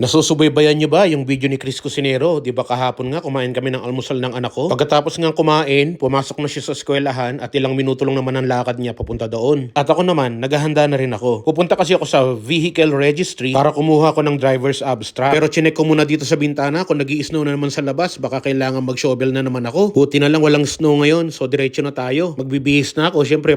Nasusubaybayan niyo ba yung video ni Chris Cusinero? Di ba kahapon nga kumain kami ng almusal ng anak ko? Pagkatapos nga kumain, pumasok na siya sa eskwelahan at ilang minuto lang naman ang lakad niya papunta doon. At ako naman, naghahanda na rin ako. Pupunta kasi ako sa vehicle registry para kumuha ko ng driver's abstract. Pero chinek ko muna dito sa bintana kung nag snow na naman sa labas, baka kailangan mag-shovel na naman ako. Buti na lang walang snow ngayon, so diretso na tayo. Magbibihis na ako, syempre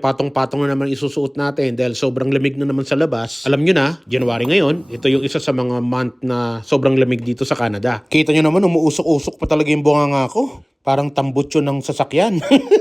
patong-patong na naman isusuot natin dahil sobrang lamig na naman sa labas. Alam nyo na, January ngayon, ito yung isa sa mga month na sobrang lamig dito sa Canada. Kita nyo naman, umuusok-usok pa talaga yung bunganga ko. Parang tambutso ng sasakyan.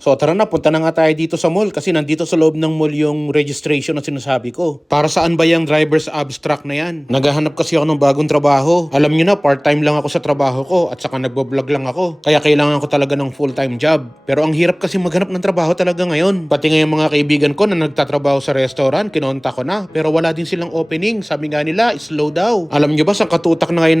So tara na, punta na nga tayo dito sa mall kasi nandito sa loob ng mall yung registration na sinasabi ko. Para saan ba yung driver's abstract na yan? Naghahanap kasi ako ng bagong trabaho. Alam nyo na, part-time lang ako sa trabaho ko at saka nagbablog lang ako. Kaya kailangan ko talaga ng full-time job. Pero ang hirap kasi maghanap ng trabaho talaga ngayon. Pati nga yung mga kaibigan ko na nagtatrabaho sa restaurant, kinonta ko na. Pero wala din silang opening. Sabi nga nila, slow daw. Alam nyo ba, sa katutak na ngayon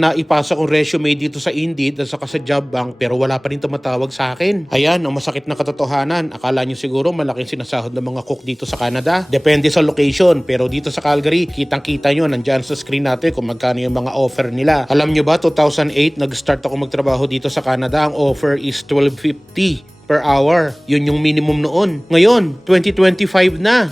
na ipasa kong resume dito sa Indeed at saka sa job bank pero wala pa rin tumatawag sa akin. Ayan, ang masakit na katotohanan. Akala nyo siguro malaking sinasahod ng mga cook dito sa Canada. Depende sa location. Pero dito sa Calgary, kitang-kita nyo, nandyan sa screen natin kung magkano yung mga offer nila. Alam nyo ba, 2008, nag-start ako magtrabaho dito sa Canada. Ang offer is 1250 per hour. Yun yung minimum noon. Ngayon, 2025 na.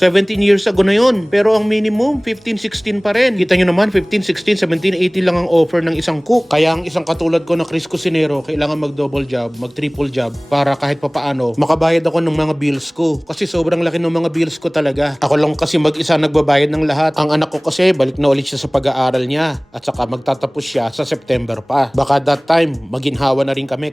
17 years ago na yun. Pero ang minimum, 15, 16 pa rin. Kita nyo naman, 15, 16, 17, 18 lang ang offer ng isang cook. Kaya ang isang katulad ko na Chris Cusinero, kailangan mag-double job, mag-triple job, para kahit papaano, makabayad ako ng mga bills ko. Kasi sobrang laki ng mga bills ko talaga. Ako lang kasi mag-isa nagbabayad ng lahat. Ang anak ko kasi, balik na ulit siya sa pag-aaral niya. At saka magtatapos siya sa September pa. Baka that time, maginhawa na rin kami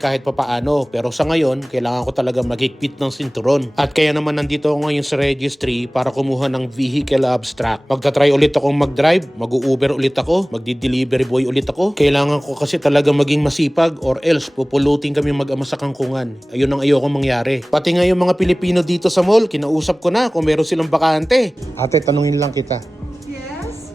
kahit papaano. Pero sa ngayon, kailangan ko talaga magigpit ng sinturon. At kaya naman nandito ako ngayon sa registry para kumuha ng vehicle abstract. Magta-try ulit akong mag-drive, mag-Uber ulit ako, magdi-delivery boy ulit ako. Kailangan ko kasi talaga maging masipag or else pupulutin kami mag-ama sa kangkungan. Ayun ang ayoko mangyari. Pati nga yung mga Pilipino dito sa mall, kinausap ko na kung meron silang bakante. Ate, tanungin lang kita. Yes.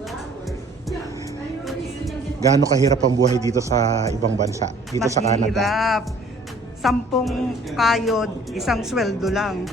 Gaano kahirap ang buhay dito sa ibang bansa? Dito sa Canada? Mahirap. Sampung kayod, isang sweldo lang.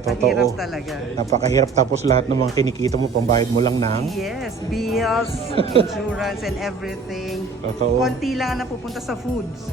Mahirap Totoo. talaga. Napakahirap tapos lahat ng mga kinikita mo, pambayad mo lang ng... Yes, bills, insurance, and everything. Totoo. Konti lang ang napupunta sa foods.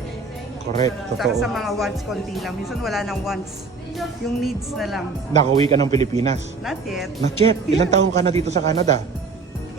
Correct, Saka totoo. sa mga wants, konti lang. Minsan wala nang wants. Yung needs na lang. Nakauwi ka ng Pilipinas. Not yet. Not yet. Ilang taon ka na dito sa Canada?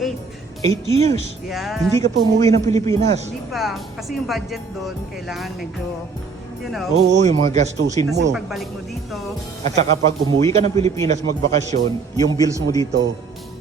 Eight. Eight years. Yeah. Hindi ka pa umuwi ng Pilipinas. Hindi pa. Kasi yung budget doon, kailangan medyo, you know. Oo, yung mga gastusin Tapos mo. yung pagbalik mo dito, At saka pag umuwi ka ng Pilipinas magbakasyon, yung bills mo dito,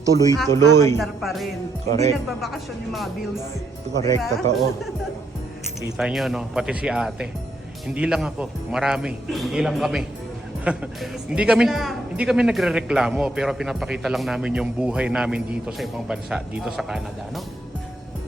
tuloy-tuloy. Aandar pa rin. Hindi Correct. nagbabakasyon yung mga bills. Correct, Diba? totoo. Kita nyo, no? Pati si ate. Hindi lang ako, marami. Hindi lang kami. hindi kami hindi kami nagrereklamo pero pinapakita lang namin yung buhay namin dito sa ibang bansa, dito sa Canada, no?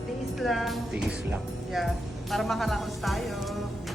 Tiis lang. Tiis lang. Yeah. Para makaraos tayo.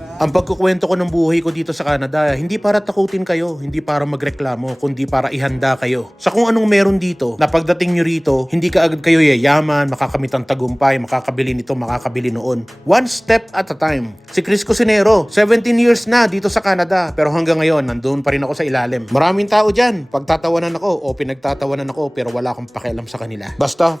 Diba? Ang pagkukwento ko ng buhay ko dito sa Canada, hindi para takutin kayo, hindi para magreklamo, kundi para ihanda kayo. Sa kung anong meron dito, na pagdating nyo rito, hindi ka agad kayo yayaman, makakamit ang tagumpay, makakabili nito, makakabili noon. One step at a time. Si Chris Cusinero, 17 years na dito sa Canada, pero hanggang ngayon, nandun pa rin ako sa ilalim. Maraming tao dyan, pagtatawanan ako o pinagtatawanan ako, pero wala akong pakialam sa kanila. Basta,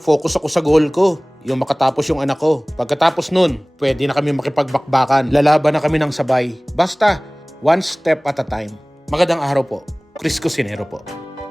focus ako sa goal ko yung makatapos yung anak ko. Pagkatapos nun, pwede na kami makipagbakbakan. Lalaban na kami ng sabay. Basta, one step at a time. Magandang araw po. Chris Cusinero po.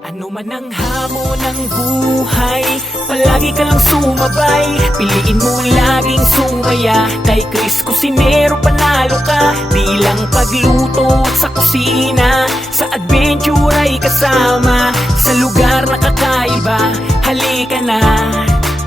Ano man ang hamon ng buhay Palagi ka lang sumabay Piliin mo laging sumaya Kay Chris Cusinero panalo ka Di lang pagluto at sa kusina Sa adventure ay kasama Sa lugar na kakaiba Halika na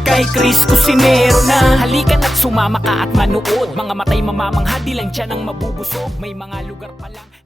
Kay Chris Cusinero na. Halika na't sumama ka at manood. Mga matay mamamangha Di lang dyan ang mabubusog. May mga lugar pa lang